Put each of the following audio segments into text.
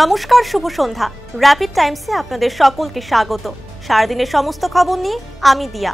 নমস্কার, শুভ সন্ধ্যা। র্যাপিড টাইমসে আপনাদের সকলকে স্বাগত। সারাদিনের সমস্ত খবর নিয়ে আমি দিয়া।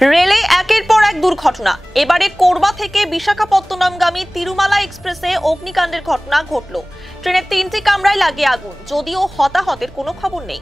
রেলে একের পর এক দুর্ঘটনা। এবারে কোরবা থেকে বিশাখাপত্তনমগামী তিরুমালা এক্সপ্রেসে অগ্নিকাণ্ডের ঘটনা ঘটল। ট্রেনের তিনটি কামরায় লাগে আগুন। যদিও হতাহতের কোনো খবর নেই।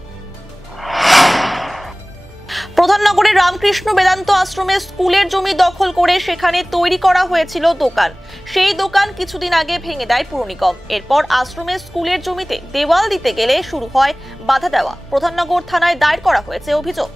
প্রধাননগরের রামকৃষ্ণ বেদান্ত আশ্রমে স্কুলের জমি দখল করে সেখানে তৈরি করা হয়েছিল দোকান। সেই দোকান কিছুদিন আগে ভেঙে দেয় পুর নিগম। এরপর আশ্রমে স্কুলের জমিতে দেওয়াল দিতে গেলে শুরু হয় বাধা দেওয়া। প্রধাননগর থানায় দায়ের করা হয়েছে অভিযোগ।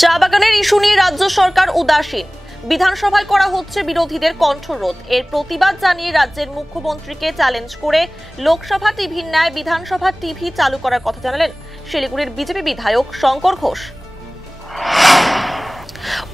চা বাগানের ইস্যু নিয়ে রাজ্য সরকার উদাসীন। বিধানসভায় করা হচ্ছে বিরোধীদের কণ্ঠরোধ। এর প্রতিবাদ জানিয়ে রাজ্যের মুখ্যমন্ত্রীকে চ্যালেঞ্জ করে লোকসভা টিভির ন্যায় বিধানসভা টিভি চালু করার কথা জানালেন শিলিগুড়ির বিজেপি বিধায়ক শঙ্কর ঘোষ।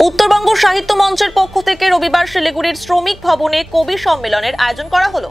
উত্তরবঙ্গ সাহিত্য মঞ্চের পক্ষ থেকে রবিবার শিলিগুড়ির শ্রমিক ভবনে কবি সম্মেলনের আয়োজন করা হলো।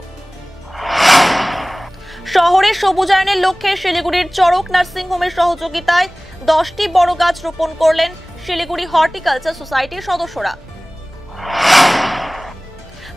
শহরে সবুজায়নের লক্ষ্যে শিলিগুড়ির চরক নার্সিং হোমের সহযোগিতায় দশটি বড় গাছ রোপণ করলেন শিলিগুড়ি হর্টিকালচার সোসাইটির সদস্যরা।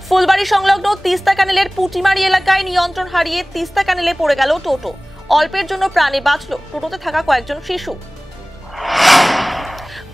ফুলবাড়ি সংলগ্ন তিস্তা ক্যানেলের পুটিমারি এলাকায় নিয়ন্ত্রণ হারিয়ে তিস্তা ক্যানেলে পড়ে গেল টোটো। অল্পের জন্য প্রাণে বাঁচল। টোটোতে থাকা কয়েকজন শিশু।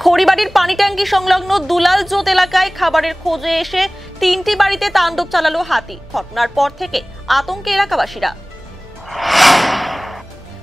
খড়িবাড়ির পানি ট্যাঙ্কি সংলগ্ন দুলাল জোত এলাকায় খাবারের খোঁজে এসে তিনটি বাড়িতে তাণ্ডব চালালো হাতি। ঘটনার পর থেকে আতঙ্কে এলাকাবাসীরা।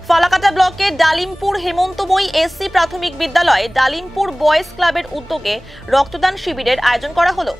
ফালাকাটা ব্লকে ডালিমপুর হেমন্তময়ী এসসি প্রাথমিক বিদ্যালয়ে ডালিমপুর বয়েজ ক্লাবের উদ্যোগে রক্তদান শিবিরের আয়োজন করা হলো।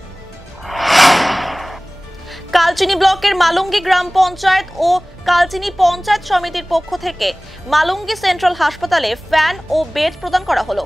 কালচিনি ব্লকের মালুঙ্গি গ্রাম পঞ্চায়েত ও কালচিনি পঞ্চায়েত সমিতির পক্ষ থেকে মালুঙ্গি সেন্ট্রাল হাসপাতালে ফ্যান ও বেড প্রদান করা হলো।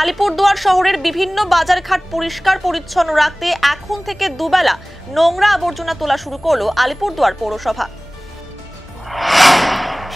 আলিপুরদুয়ার শহরের বিভিন্ন বাজারঘাট পরিষ্কার পরিচ্ছন্ন রাখতে এখন থেকে দুবেলা নোংরা আবর্জনা তোলা শুরু করল আলিপুরদুয়ার পৌরসভা।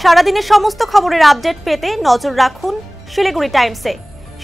সারাদিনের সমস্ত খবরের আপডেট পেতে নজর রাখুন শিলিগুড়ি টাইমসে।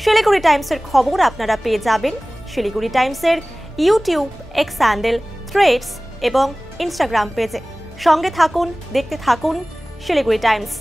শিলিগুড়ি টাইমসের খবর আপনারা পেয়ে যাবেন। শিলিগুড়ি টাইমসের ইউটিউব এক্স হ্যান্ডেল থ্রেডস এবং ইনস্টাগ্রাম পেজে সঙ্গে থাকুন দেখতে থাকুন শিলিগুড়ি টাইমস